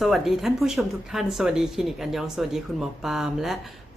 สวัสดีท่านผู้ชมทุกท่าน สวัสดีคลินิกอันยอง สวัสดีคุณหมอปาล์มและ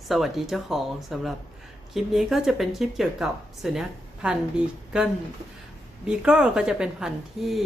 สวัสดีเจ้าของสำหรับคลิปนี้ก็จะเป็นคลิปเกี่ยวกับสุนัขพันธุ์บีเกิลบีเกิลก็จะเป็นพันธุ์ที่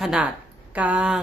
ขนาดกลาง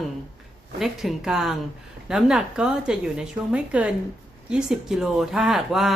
เล็กถึงกลาง น้ำหนักก็จะอยู่ในช่วงไม่เกิน 20 กิโล ถ้าหากว่า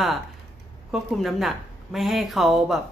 ควบคุมน้ำหนักไม่ให้เขาแบบ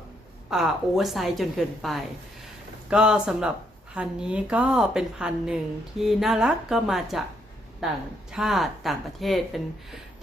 โอเวอร์ไซส์จนเกินไป ก็สำหรับ พันนี้ก็เป็นพันหนึ่งที่น่ารักก็มาจากต่างชาติต่างประเทศเป็น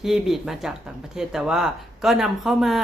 ที่บีดมาจากต่างประเทศ แต่ว่าก็นำเข้ามา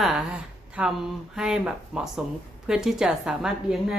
ทำให้แบบเหมาะสมเพื่อที่จะสามารถเลี้ยงใน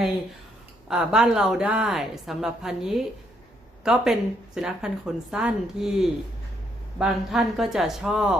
บ้านเราได้สำหรับพันนี้ก็เป็นสุนัขพันธุ์ขนสั้นที่บางท่านก็จะชอบ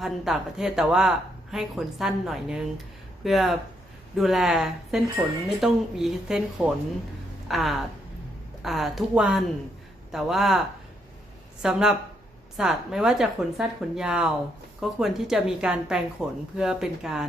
พันธุ์ต่างประเทศ แต่ว่าให้ขนสั้นหน่อยนึง เพื่อดูแลเส้นขนไม่ต้องมีเส้นขน ทุกวัน แต่ว่าสำหรับสัตว์ไม่ว่าจะขนสั้นขนยาว ก็ควรที่จะมีการแปลงขนเพื่อเป็นการ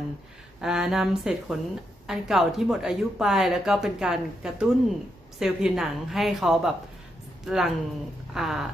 นำเศษขนอันเก่าที่หมดอายุไป แล้วก็เป็นการกระตุ้นเซลล์ผิวหนังให้เขาแบบหลั่งอ่า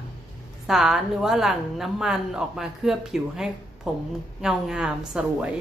สารหรือว่าหลั่งน้ำมันออกมาเคลือบผิวให้ผมเงางามสวย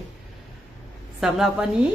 สำหรับวันนี้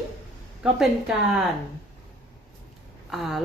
ก็เป็นการ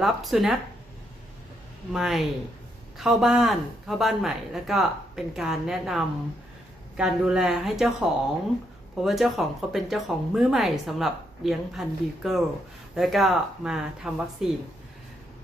รับสุนัขใหม่เข้าบ้านเข้าบ้านใหม่ แล้วก็เป็นการแนะนำการดูแลให้เจ้าของ เพราะว่าเจ้าของเขาเป็นเจ้าของมือใหม่สำหรับเลี้ยงพันธุ์บีเกิลแล้วก็มาทำวัคซีน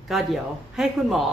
ก็เดี๋ยวให้คุณหมอ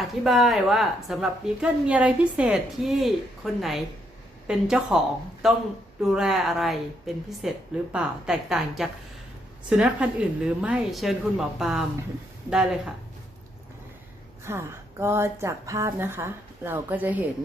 อธิบายว่าสำหรับบีเกิลมีอะไรพิเศษที่คนไหนเป็นเจ้าของต้องดูแลอะไรเป็นพิเศษหรือเปล่าแตกต่างจาก สุนัขพันธุ์อื่นหรือไม่เชิญคุณหมอปาล์มได้เลยค่ะ ค่ะ ก็จากภาพนะคะ เราก็จะเห็น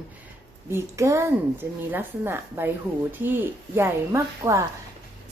บีเกิลจะมีลักษณะใบหูที่ใหญ่มากกว่า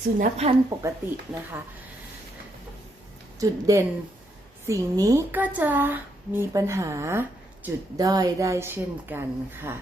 สุนัขพันธุ์ปกตินะคะ จุดเด่นสิ่งนี้ก็จะมีปัญหาจุดด้อยได้เช่นกันค่ะ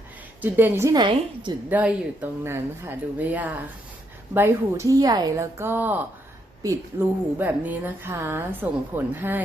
จุดเด่นอยู่ที่ไหน จุดด้อยอยู่ตรงนั้นค่ะ ดูไม่ยาก ใบหูที่ใหญ่แล้วก็ ปิดรูหูแบบนี้นะคะ ส่งผลให้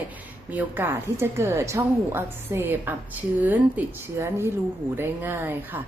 มีโอกาสที่จะเกิดช่องหูอักเสบ อับชื้น ติดเชื้อที่รูหูได้ง่ายค่ะ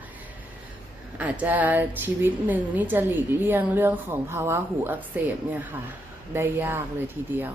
อาจจะชีวิตหนึ่งนี่จะหลีกเลี่ยงเรื่องของภาวะหูอักเสบเนี่ยค่ะ ได้ยากเลยทีเดียว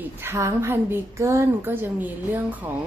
อีกทั้งพันบีเกิลก็จะมีเรื่องของ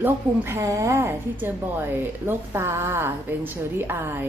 โรคภูมิแพ้ที่เจอบ่อยโรคตาเป็นเชอร์รี่อาย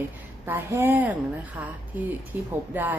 ตาแห้งนะคะที่ที่พบได้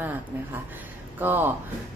มาก ๆ นะคะ ก็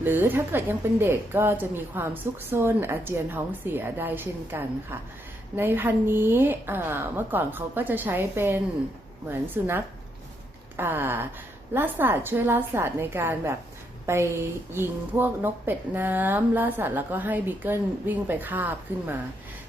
หรือถ้าเกิดยังเป็นเด็กก็จะมีความซุกซนอาเจียนท้องเสียได้เช่นกันค่ะ ในพันนี้เมื่อก่อนเขาก็จะใช้เป็นเหมือนสุนัขล่าสัตว์ช่วยล่าสัตว์ในการแบบไปยิงพวกนกเป็ดน้ำล่าสัตว์แล้วก็ให้บีเกิลวิ่งไปคาบขึ้นมา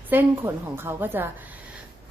เส้นขนของเขาก็จะ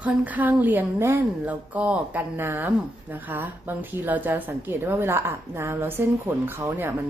ค่อนข้างเรียงแน่นแล้วก็กันน้ำนะคะ บางทีเราจะสังเกตได้ว่าเวลาอาบน้ำแล้วเส้นขนเขาเนี่ยมัน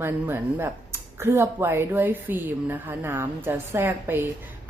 มันเหมือนแบบเคลือบไว้ด้วยฟิล์มนะคะ น้ำจะแทรกไป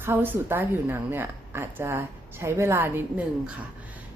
เข้าสู่ใต้ผิวหนังเนี่ยอาจจะใช้เวลานิดนึงค่ะ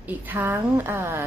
อีกทั้ง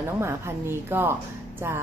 น้องหมาพันธุ์นี้ก็จะ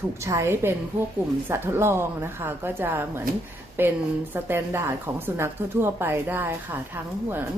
ถูกใช้เป็นพวกกลุ่มสัตว์ทดลองนะคะ ก็จะเหมือนเป็นสแตนดาร์ดของสุนัขทั่ว ๆ ไปได้ค่ะ ทั้งเหมือน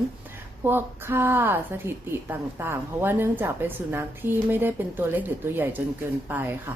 พวกค่าสถิติต่างๆ เพราะว่าเนื่องจากเป็นสุนัขที่ไม่ได้เป็นตัวเล็กหรือตัวใหญ่จนเกินไปค่ะ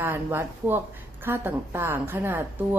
การวัดพวกค่าต่างๆ ขนาดตัว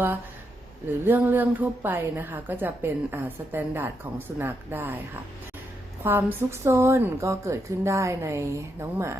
หรือเรื่องเรื่องทั่วไปนะคะ ก็จะเป็นอ่าสแตนดาร์ดของสุนัขได้ค่ะ ความซุกซนก็เกิดขึ้นได้ในน้องหมา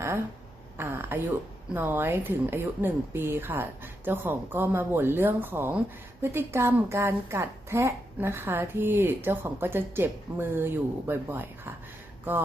อ่าอายุ น้อยถึงอายุหนึ่งปีค่ะ เจ้าของก็มาบ่นเรื่องของพฤติกรรมการกัดแทะนะคะ ที่เจ้าของก็จะเจ็บมืออยู่บ่อยๆค่ะ ก็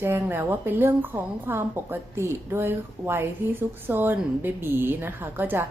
แจ้งแล้วว่าเป็นเรื่องของความปกติด้วยวัยที่ซุกซนเบบีนะคะ ก็จะ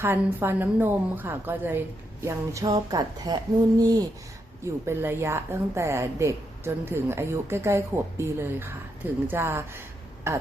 คันฟันน้ำนมค่ะ ก็จะยังชอบกัดแทะนู่นนี่อยู่เป็นระยะตั้งแต่เด็กจนถึงอายุใกล้ๆขวบปีเลยค่ะ ถึงจะ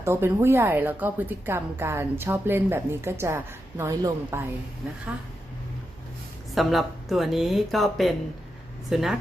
โตเป็นผู้ใหญ่แล้วก็พฤติกรรมการชอบเล่นแบบนี้ก็จะน้อยลงไปนะคะสำหรับตัวนี้ก็เป็นสุนัข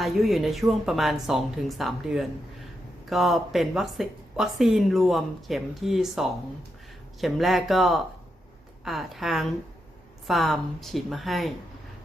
อายุอยู่ในช่วงประมาณ 2-3 เดือน ก็เป็นวัคซีวัคซีนรวมเข็มที่ 2 เข็มแรกก็าทางฟาร์มฉีดมาให้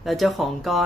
แล้วเจ้าของก็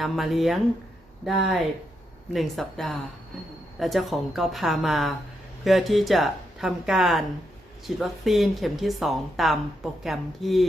นำมาเลี้ยงได้หนึ่งสัปดาห์ แล้วเจ้าของก็พามา เพื่อที่จะทำการฉีดวัคซีนเข็มที่ 2 ตามโปรแกรมที่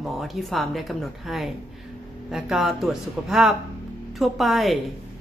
หมอที่ฟาร์มได้กำหนดให้ แล้วก็ตรวจสุขภาพทั่วไป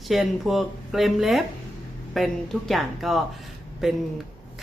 เช่นพวกเกลมเล็บ เป็นทุกอย่างก็เป็น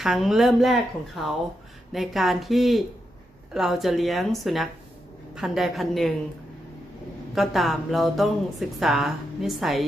ครั้งเริ่มแรกของเขา ในการที่เราจะเลี้ยงสุนัขพันธุ์ใดพันธุ์หนึ่งก็ตามเราต้องศึกษานิสัย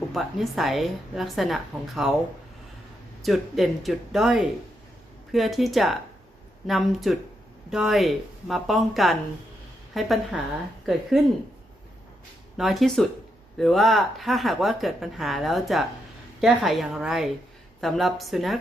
อุปนิสัยลักษณะของเขา จุดเด่นจุดด้อย เพื่อที่จะนำจุดด้อยมาป้องกัน ให้ปัญหาเกิดขึ้น น้อยที่สุด หรือว่าถ้าหากว่าเกิดปัญหาแล้วจะแก้ไขอย่างไรสำหรับสุนัข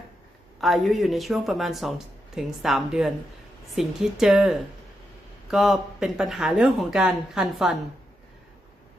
อายุอยู่ในช่วงประมาณ 2-3 เดือน สิ่งที่เจอ ก็เป็นปัญหาเรื่องของการคันฟัน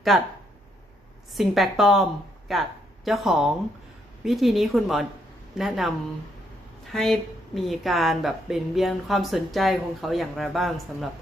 กัดสิ่งแปลกปลอม กัดเจ้าของ วิธีนี้คุณหมอ แนะนำให้มีการแบบเบี่ยงเบียนความสนใจของเขาอย่างไรบ้างสำหรับ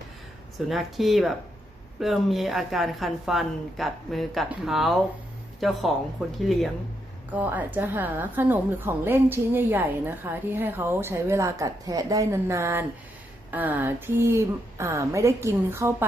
สุนัขที่แบบเริ่มมีอาการคันฟัน กัดมือกัดเท้า เจ้าของคนที่เลี้ยง ก็อาจจะหาขนมหรือของเล่นชิ้นใหญ่ ๆนะคะ ที่ให้เขาใช้เวลากัดแทะได้นานๆที่ไม่ได้กินเข้าไป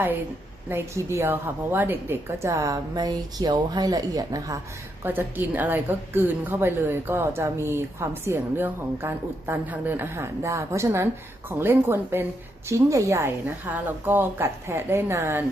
ในทีเดียวค่ะ เพราะว่าเด็กๆก็จะไม่เคี้ยวให้ละเอียดนะคะ ก็จะกินอะไรก็กลืนเข้าไปเลย ก็จะมีความเสี่ยงเรื่องของการอุดตันทางเดินอาหารได้ เพราะฉะนั้นของเล่นควรเป็นชิ้นใหญ่ ๆนะคะ แล้วก็กัดแทะได้นาน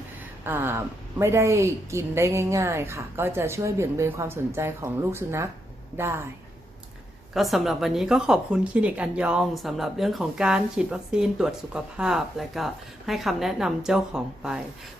ไม่ได้กินได้ง่าย ๆ ค่ะ ก็จะช่วยเบี่ยงเบนความสนใจของลูกสุนัขได้ ก็สำหรับวันนี้ก็ขอบคุณคลินิกอันยองสำหรับเรื่องของการฉีดวัคซีนตรวจสุขภาพ และก็ให้คำแนะนำเจ้าของไป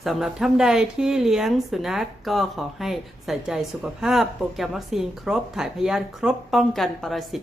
สำหรับท่านใดที่เลี้ยงสุนัขก็ขอให้ใส่ใจสุขภาพ โปรแกรมวัคซีนครบ ถ่ายพยาธิครบป้องกันปรสิต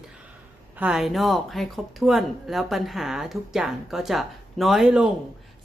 ภายนอกให้ครบถ้วน แล้วปัญหาทุกอย่างก็จะน้อยลง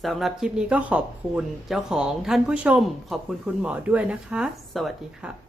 สำหรับคลิปนี้ก็ขอบคุณเจ้าของท่านผู้ชม ขอบคุณคุณหมอด้วยนะคะ สวัสดีค่ะ